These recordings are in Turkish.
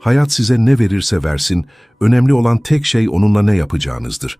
Hayat size ne verirse versin, önemli olan tek şey onunla ne yapacağınızdır.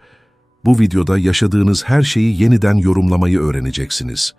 Bu videoda yaşadığınız her şeyi yeniden yorumlamayı öğreneceksiniz.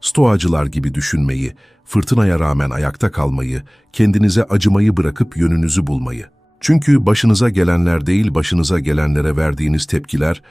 Stoacılar gibi düşünmeyi, fırtınaya rağmen ayakta kalmayı, kendinize acımayı bırakıp yönünüzü bulmayı. Çünkü başınıza gelenler değil başınıza gelenlere verdiğiniz tepkiler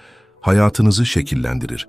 hayatınızı şekillendirir.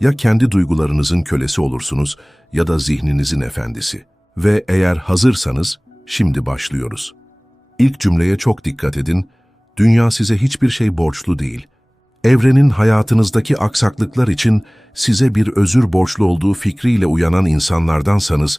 Ya kendi duygularınızın kölesi olursunuz ya da zihninizin efendisi. Ve eğer hazırsanız şimdi başlıyoruz. İlk cümleye çok dikkat edin. Dünya size hiçbir şey borçlu değil. Evrenin hayatınızdaki aksaklıklar için size bir özür borçlu olduğu fikriyle uyanan insanlardansanız,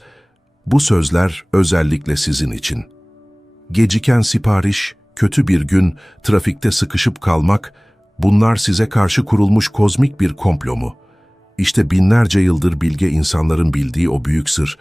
bu sözler özellikle sizin için. Geciken sipariş, kötü bir gün, trafikte sıkışıp kalmak, bunlar size karşı kurulmuş kozmik bir komplo mu? İşte binlerce yıldır bilge insanların bildiği o büyük sır,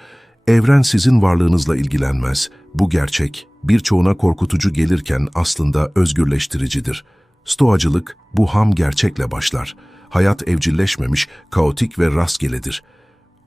evren sizin varlığınızla ilgilenmez. Bu gerçek, birçoğuna korkutucu gelirken aslında özgürleştiricidir. Stoacılık bu ham gerçekle başlar. Hayat evcilleşmemiş, kaotik ve rastgeledir.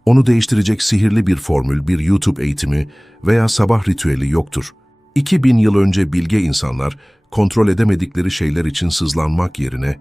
Onu değiştirecek sihirli bir formül, bir YouTube eğitimi veya sabah ritüeli yoktur. 2000 yıl önce bilge insanlar kontrol edemedikleri şeyler için sızlanmak yerine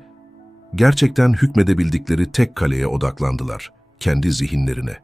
gerçekten hükmedebildikleri tek kaleye odaklandılar, kendi zihinlerine.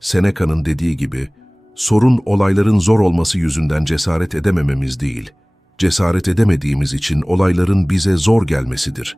Seneca'nın dediği gibi, sorun olayların zor olması yüzünden cesaret edemememiz değil, cesaret edemediğimiz için olayların bize zor gelmesidir.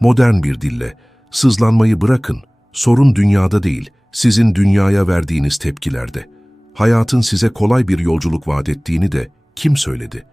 Modern bir dille, sızlanmayı bırakın, sorun dünyada değil, sizin dünyaya verdiğiniz tepkilerde. Hayatın size kolay bir yolculuk vaat ettiğini de kim söyledi?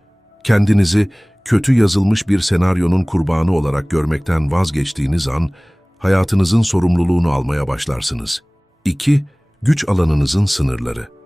Kendinizi kötü yazılmış bir senaryonun kurbanı olarak görmekten vazgeçtiğiniz an, hayatınızın sorumluluğunu almaya başlarsınız. 2. Güç alanınızın sınırları.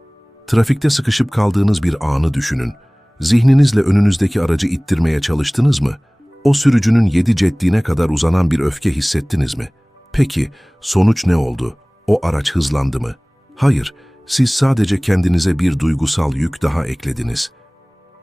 Trafikte sıkışıp kaldığınız bir anı düşünün. Zihninizle önünüzdeki aracı ittirmeye çalıştınız mı? O sürücünün yedi cettiğine kadar uzanan bir öfke hissettiniz mi? Peki, sonuç ne oldu? O araç hızlandı mı? Hayır, siz sadece kendinize bir duygusal yük daha eklediniz.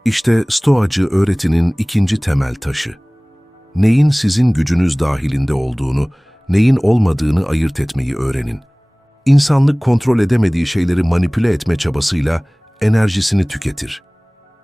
İşte Stoacı öğretinin ikinci temel taşı. Neyin sizin gücünüz dahilinde olduğunu, neyin olmadığını ayırt etmeyi öğrenin. İnsanlık kontrol edemediği şeyleri manipüle etme çabasıyla enerjisini tüketir.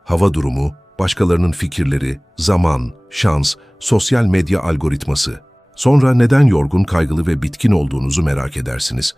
Hava durumu, başkalarının fikirleri, zaman, şans, sosyal medya algoritması. Sonra neden yorgun, kaygılı ve bitkin olduğunuzu merak edersiniz.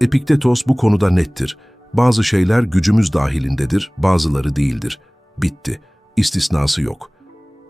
Epiktetos bu konuda nettir. Bazı şeyler gücümüz dahilindedir, bazıları değildir. Bitti. İstisnası yok.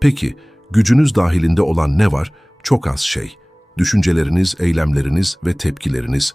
Peki, gücünüz dahilinde olan ne var? Çok az şey. Düşünceleriniz, eylemleriniz ve tepkileriniz.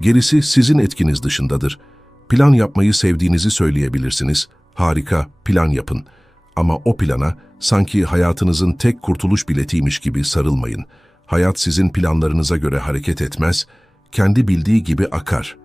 Gerisi sizin etkiniz dışındadır. Plan yapmayı sevdiğinizi söyleyebilirsiniz. Harika, plan yapın. Ama o plana sanki hayatınızın tek kurtuluş biletiymiş gibi sarılmayın. Hayat sizin planlarınıza göre hareket etmez, kendi bildiği gibi akar.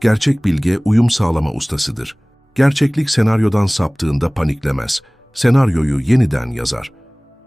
Gerçek bilge uyum sağlama ustasıdır. Gerçeklik senaryodan saptığında paniklemez. Senaryoyu yeniden yazar.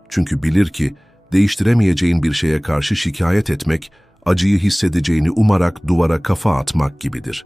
Çünkü bilir ki değiştiremeyeceğin bir şeye karşı şikayet etmek, acıyı hissedeceğini umarak duvara kafa atmak gibidir.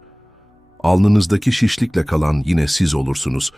Alnınızdaki şişlikle kalan yine siz olursunuz.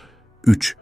3.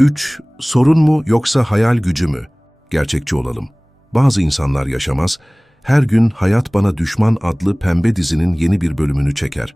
3. Sorun mu yoksa hayal gücü mü? Gerçekçi olalım. Bazı insanlar yaşamaz, her gün Hayat Bana Düşman adlı pembe dizinin yeni bir bölümünü çeker.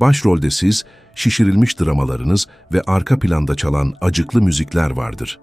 Başrolde siz, şişirilmiş dramalarınız ve arka planda çalan acıklı müzikler vardır.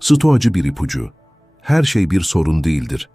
Stoacı bir ipucu. Her şey bir sorun değildir.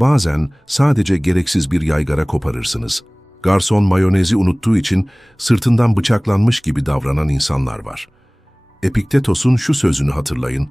Bazen sadece gereksiz bir yaygara koparırsınız. Garson mayonezi unuttuğu için sırtından bıçaklanmış gibi davranan insanlar var. Epiktetos'un şu sözünü hatırlayın.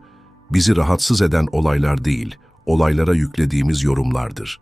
Bizi rahatsız eden olaylar değil, olaylara yüklediğimiz yorumlardır.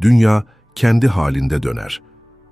Dünya kendi halinde döner.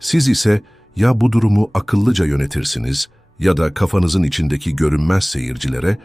Siz ise ya bu durumu akıllıca yönetirsiniz ya da kafanızın içindeki görünmez seyircilere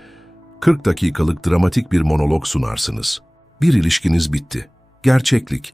40 dakikalık dramatik bir monolog sunarsınız. Bir ilişkiniz bitti. Gerçeklik.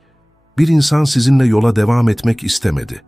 Bir insan sizinle yola devam etmek istemedi.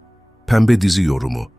Pembe dizi yorumu.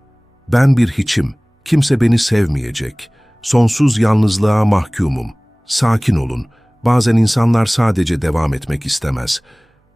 Ben bir hiçim. Kimse beni sevmeyecek. Sonsuz yalnızlığa mahkumum. Sakin olun. Bazen insanlar sadece devam etmek istemez.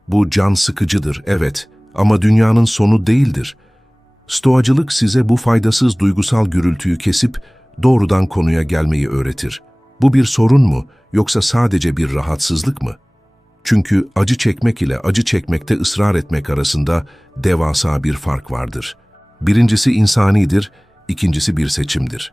Bu can sıkıcıdır, evet. Ama dünyanın sonu değildir. Stoacılık size bu faydasız duygusal gürültüyü kesip doğrudan konuya gelmeyi öğretir. Bu bir sorun mu yoksa sadece bir rahatsızlık mı? Çünkü acı çekmek ile acı çekmekte ısrar etmek arasında devasa bir fark vardır. Birincisi insanidir, ikincisi bir seçimdir.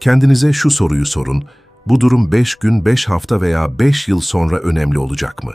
Kendinize şu soruyu sorun, Bu durum 5 gün, 5 hafta veya 5 yıl sonra önemli olacak mı?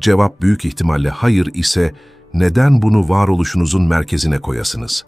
Cevap büyük ihtimalle hayır ise neden bunu varoluşunuzun merkezine koyasınız?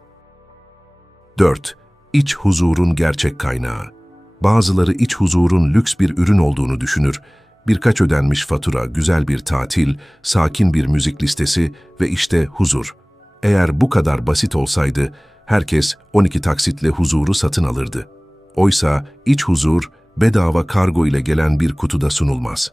4. İç huzurun gerçek kaynağı. Bazıları iç huzurun lüks bir ürün olduğunu düşünür. Birkaç ödenmiş fatura, güzel bir tatil, sakin bir müzik listesi ve işte huzur. Eğer bu kadar basit olsaydı, herkes 12 taksitle huzuru satın alırdı. Oysa iç huzur, bedava kargo ile gelen bir kutuda sunulmaz.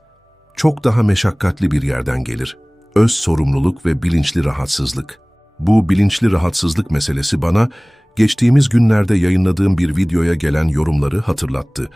Çok daha meşakkatli bir yerden gelir. Öz sorumluluk ve bilinçli rahatsızlık. Bu bilinçli rahatsızlık meselesi bana geçtiğimiz günlerde yayınladığım bir videoya gelen yorumları hatırlattı.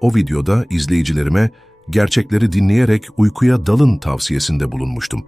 O videoda izleyicilerime gerçekleri dinleyerek uykuya dalın tavsiyesinde bulunmuştum.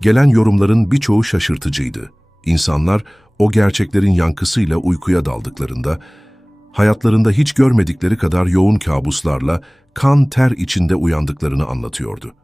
Gelen yorumların birçoğu şaşırtıcıydı. İnsanlar o gerçeklerin yankısıyla uykuya daldıklarında, hayatlarında hiç görmedikleri kadar yoğun kabuslarla kan ter içinde uyandıklarını anlatıyordu.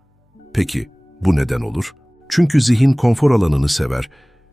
Peki bu neden olur? Çünkü zihin konfor alanını sever,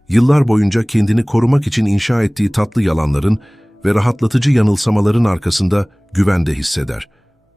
yıllar boyunca kendini korumak için inşa ettiği tatlı yalanların ve rahatlatıcı yanılsamaların arkasında güvende hisseder.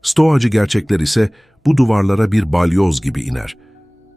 Stoacı gerçekler ise bu duvarlara bir balyoz gibi iner.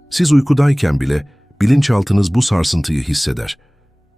Siz uykudayken bile bilinçaltınız bu sarsıntıyı hisseder.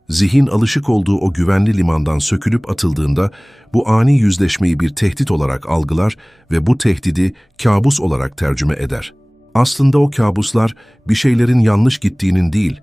Zihin alışık olduğu o güvenli limandan sökülüp atıldığında bu ani yüzleşmeyi bir tehdit olarak algılar ve bu tehdidi kabus olarak tercüme eder. Aslında o kabuslar bir şeylerin yanlış gittiğinin değil,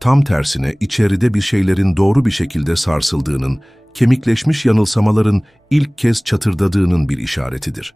tam tersine içeride bir şeylerin doğru bir şekilde sarsıldığının, kemikleşmiş yanılsamaların ilk kez çatırdadığının bir işaretidir.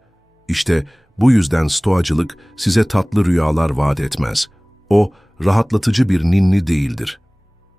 İşte bu yüzden stoacılık size tatlı rüyalar vaat etmez. O, rahatlatıcı bir ninni değildir.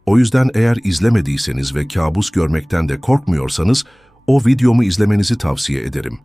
O yüzden eğer izlemediyseniz ve kabus görmekten de korkmuyorsanız, o videomu izlemenizi tavsiye ederim.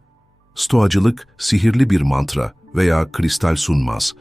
Stoacılık, sihirli bir mantra veya kristal sunmaz.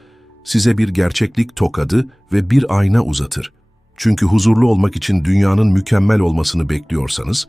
Size bir gerçeklik tokadı ve bir ayna uzatır. Çünkü huzurlu olmak için dünyanın mükemmel olmasını bekliyorsanız,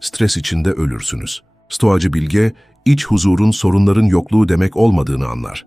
stres içinde ölürsünüz. Stoacı bilge, iç huzurun sorunların yokluğu demek olmadığını anlar.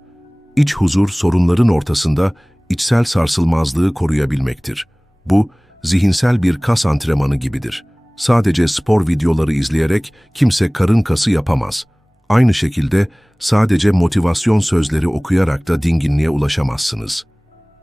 İç huzur sorunların ortasında içsel sarsılmazlığı koruyabilmektir. Bu, zihinsel bir kas antrenmanı gibidir. Sadece spor videoları izleyerek kimse karın kası yapamaz. Aynı şekilde sadece motivasyon sözleri okuyarak da dinginliğe ulaşamazsınız.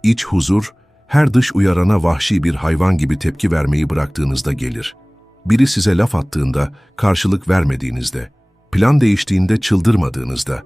İç huzur, her dış uyarana vahşi bir hayvan gibi tepki vermeyi bıraktığınızda gelir. Biri size laf attığında, karşılık vermediğinizde, plan değiştiğinde çıldırmadığınızda,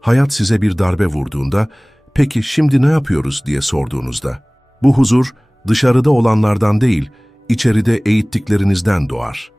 hayat size bir darbe vurduğunda, peki şimdi ne yapıyoruz diye sorduğunuzda, bu huzur dışarıda olanlardan değil, içeride eğittiklerinizden doğar.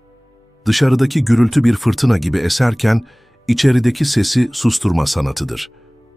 Dışarıdaki gürültü bir fırtına gibi eserken, içerideki sesi susturma sanatıdır.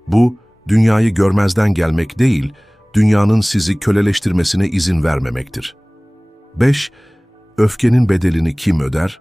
Bu, dünyayı görmezden gelmek değil, dünyanın sizi köleleştirmesine izin vermemektir. 5. Öfkenin bedelini kim öder?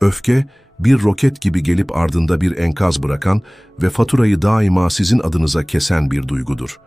Öfke, bir roket gibi gelip ardında bir enkaz bırakan ve faturayı daima sizin adınıza kesen bir duygudur.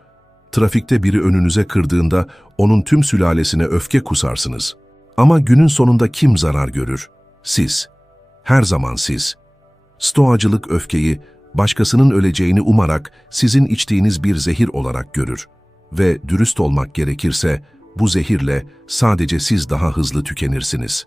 Trafikte biri önünüze kırdığında onun tüm sülalesine öfke kusarsınız. Ama günün sonunda kim zarar görür? Siz. Her zaman siz. Stoacılık öfkeyi, başkasının öleceğini umarak sizin içtiğiniz bir zehir olarak görür. Ve dürüst olmak gerekirse, bu zehirle sadece siz daha hızlı tükenirsiniz.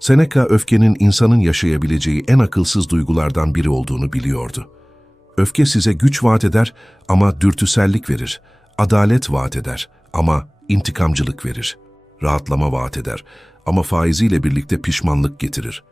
Seneca öfkenin insanın yaşayabileceği en akılsız duygulardan biri olduğunu biliyordu. Öfke size güç vaat eder ama dürtüsellik verir. Adalet vaat eder ama intikamcılık verir. Rahatlama vaat eder ama faiziyle birlikte pişmanlık getirir.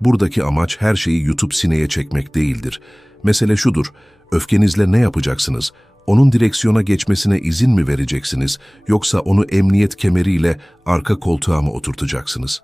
Buradaki amaç her şeyi yutup sineye çekmek değildir. Mesele şudur, öfkenizle ne yapacaksınız? Onun direksiyona geçmesine izin mi vereceksiniz yoksa onu emniyet kemeriyle arka koltuğa mı oturtacaksınız?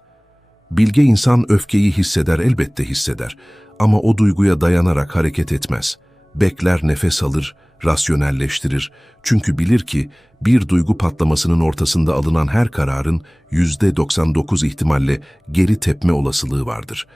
Bilge insan öfkeyi hisseder elbette hisseder ama o duyguya dayanarak hareket etmez. Bekler nefes alır, rasyonelleştirir. Çünkü bilir ki bir duygu patlamasının ortasında alınan her kararın %99 ihtimalle geri tepme olasılığı vardır.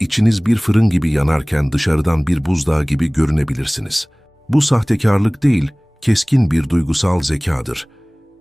İçiniz bir fırın gibi yanarken dışarıdan bir buzdağı gibi görünebilirsiniz. Bu sahtekarlık değil, keskin bir duygusal zekadır.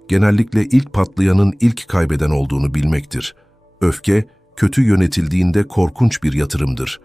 Genellikle ilk patlayanın ilk kaybeden olduğunu bilmektir. Öfke, kötü yönetildiğinde korkunç bir yatırımdır.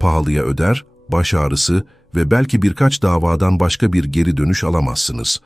Pahalıya öder, baş ağrısı ve belki birkaç davadan başka bir geri dönüş alamazsınız.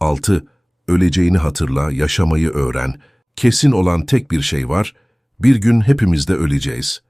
6. Öleceğini hatırla, yaşamayı öğren. Kesin olan tek bir şey var, bir gün hepimiz de öleceğiz.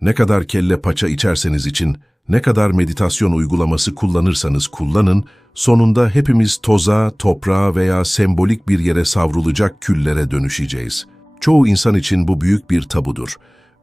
Ne kadar kelle paça içerseniz için, Ne kadar meditasyon uygulaması kullanırsanız kullanın, sonunda hepimiz toza, toprağa veya sembolik bir yere savrulacak küllere dönüşeceğiz. Çoğu insan için bu büyük bir tabudur.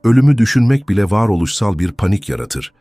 Ölümü düşünmek bile varoluşsal bir panik yaratır.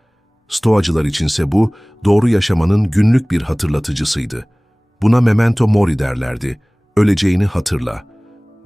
Stoacılar içinse bu, doğru yaşamanın günlük bir hatırlatıcısıydı. Buna memento mori derlerdi, öleceğini hatırla.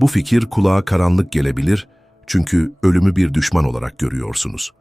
Bu fikir kulağa karanlık gelebilir çünkü ölümü bir düşman olarak görüyorsunuz.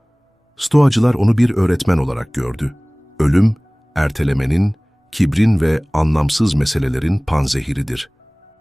Stoacılar onu bir öğretmen olarak gördü. Ölüm, ertelemenin, kibrin ve anlamsız meselelerin panzehiridir.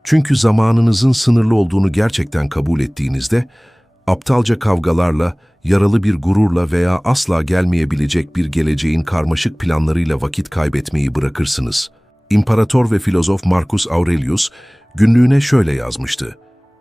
Çünkü zamanınızın sınırlı olduğunu gerçekten kabul ettiğinizde, aptalca kavgalarla, yaralı bir gururla veya asla gelmeyebilecek bir geleceğin karmaşık planlarıyla vakit kaybetmeyi bırakırsınız. İmparator ve filozof Marcus Aurelius günlüğüne şöyle yazmıştı.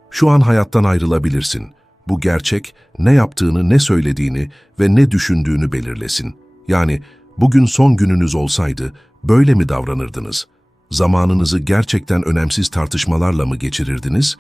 Şu an hayattan ayrılabilirsin. Bu gerçek ne yaptığını, ne söylediğini ve ne düşündüğünü belirlesin. Yani bugün son gününüz olsaydı böyle mi davranırdınız? Zamanınızı gerçekten önemsiz tartışmalarla mı geçirirdiniz?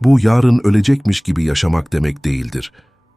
Bu yarın ölecekmiş gibi yaşamak demek değildir.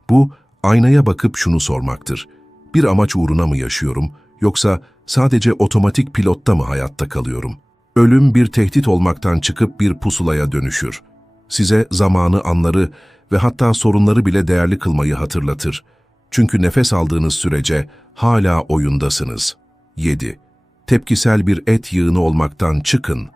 Bu aynaya bakıp şunu sormaktır. Bir amaç uğruna mı yaşıyorum yoksa sadece otomatik pilotta mı hayatta kalıyorum? Ölüm bir tehdit olmaktan çıkıp bir pusulaya dönüşür. Size zamanı, anları ve hatta sorunları bile değerli kılmayı hatırlatır. Çünkü nefes aldığınız sürece hala oyundasınız. 7. Tepkisel bir et yığını olmaktan çıkın.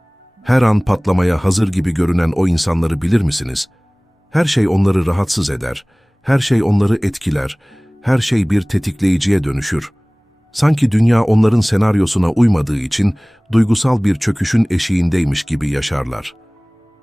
Her an patlamaya hazır gibi görünen o insanları bilir misiniz? Her şey onları rahatsız eder. Her şey onları etkiler. Her şey bir tetikleyiciye dönüşür. Sanki dünya onların senaryosuna uymadığı için duygusal bir çöküşün eşiğindeymiş gibi yaşarlar.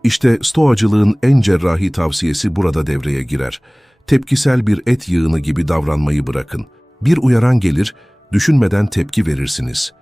İşte stoacılığın en cerrahi tavsiyesi burada devreye girer. Tepkisel bir et yığını gibi davranmayı bırakın. Bir uyaran gelir, düşünmeden tepki verirsiniz.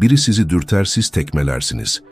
Biri sizi dürter, siz tekmelersiniz.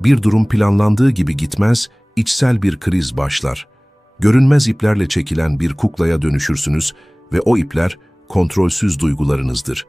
Bir durum planlandığı gibi gitmez, içsel bir kriz başlar. Görünmez iplerle çekilen bir kuklaya dönüşürsünüz ve o ipler kontrolsüz duygularınızdır.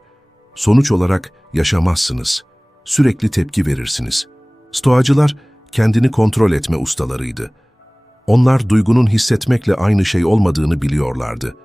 Sonuç olarak yaşamazsınız. Sürekli tepki verirsiniz. Stoacılar, kendini kontrol etme ustalarıydı. Onlar duygunun hissetmekle aynı şey olmadığını biliyorlardı.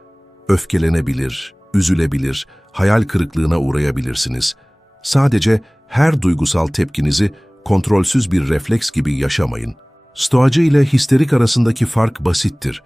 Öfkelenebilir, üzülebilir, hayal kırıklığına uğrayabilirsiniz. Sadece her duygusal tepkinizi kontrolsüz bir refleks gibi yaşamayın. Stoacı ile histerik arasındaki fark basittir.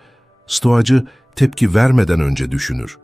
Stoacı tepki vermeden önce düşünür.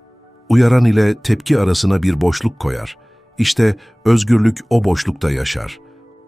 Uyaran ile tepki arasına bir boşluk koyar. İşte özgürlük o boşlukta yaşar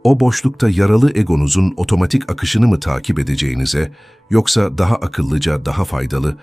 o boşlukta yaralı egonuzun otomatik akışını mı takip edeceğinize, yoksa daha akıllıca, daha faydalı,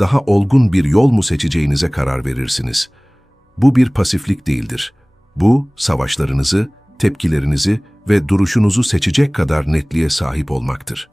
daha olgun bir yol mu seçeceğinize karar verirsiniz. Bu bir pasiflik değildir. Bu, savaşlarınızı, tepkilerinizi ve duruşunuzu seçecek kadar netliğe sahip olmaktır.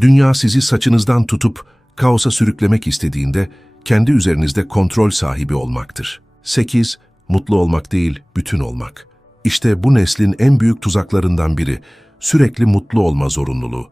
Dünya sizi saçınızdan tutup kaosa sürüklemek istediğinde kendi üzerinizde kontrol sahibi olmaktır. 8. Mutlu olmak değil, bütün olmak. İşte bu neslin en büyük tuzaklarından biri, sürekli mutlu olma zorunluluğu.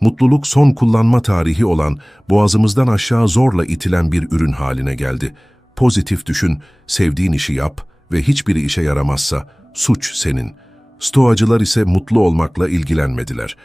Mutluluk son kullanma tarihi olan, boğazımızdan aşağı zorla itilen bir ürün haline geldi. Pozitif düşün, sevdiğin işi yap ve hiçbiri işe yaramazsa suç senin. Stoacılar ise mutlu olmakla ilgilenmediler.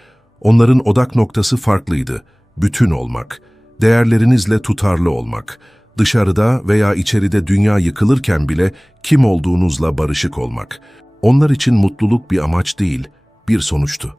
Onların odak noktası farklıydı. Bütün olmak, değerlerinizle tutarlı olmak, dışarıda veya içeride dünya yıkılırken bile kim olduğunuzla barışık olmak. Onlar için mutluluk bir amaç değil, bir sonuçtu.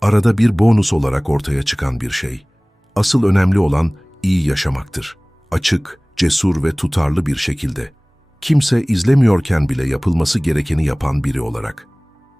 Arada bir bonus olarak ortaya çıkan bir şey. Asıl önemli olan iyi yaşamaktır. Açık, cesur ve tutarlı bir şekilde. Kimse izlemiyorken bile yapılması gerekeni yapan biri olarak.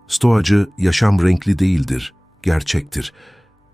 Stoacı, yaşam renkli değildir, gerçektir.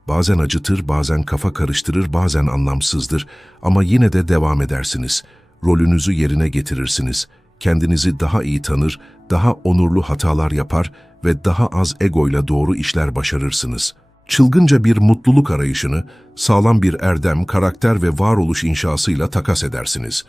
Bazen acıtır, bazen kafa karıştırır, bazen anlamsızdır ama yine de devam edersiniz. Rolünüzü yerine getirirsiniz kendinizi daha iyi tanır, daha onurlu hatalar yapar ve daha az egoyla doğru işler başarırsınız. Çılgınca bir mutluluk arayışını sağlam bir erdem, karakter ve varoluş inşasıyla takas edersiniz.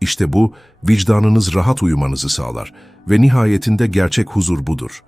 İşte bu, vicdanınız rahat uyumanızı sağlar ve nihayetinde gerçek huzur budur.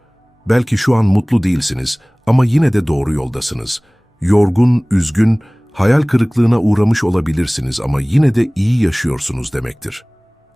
Belki şu an mutlu değilsiniz ama yine de doğru yoldasınız. Yorgun, üzgün, hayal kırıklığına uğramış olabilirsiniz ama yine de iyi yaşıyorsunuz demektir.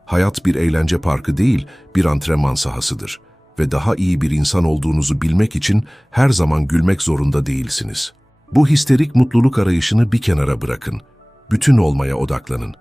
Hayat bir eğlence parkı değil, bir antrenman sahasıdır ve daha iyi bir insan olduğunuzu bilmek için her zaman gülmek zorunda değilsiniz. Bu histerik mutluluk arayışını bir kenara bırakın. Bütün olmaya odaklanın.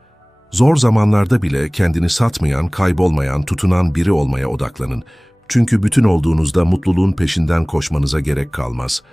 Zor zamanlarda bile kendini satmayan, kaybolmayan, tutunan biri olmaya odaklanın. Çünkü bütün olduğunuzda mutluluğun peşinden koşmanıza gerek kalmaz.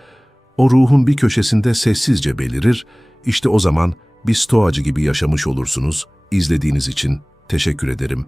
O ruhun bir köşesinde sessizce belirir, işte o zaman bir stoacı gibi yaşamış olursunuz. İzlediğiniz için teşekkür ederim.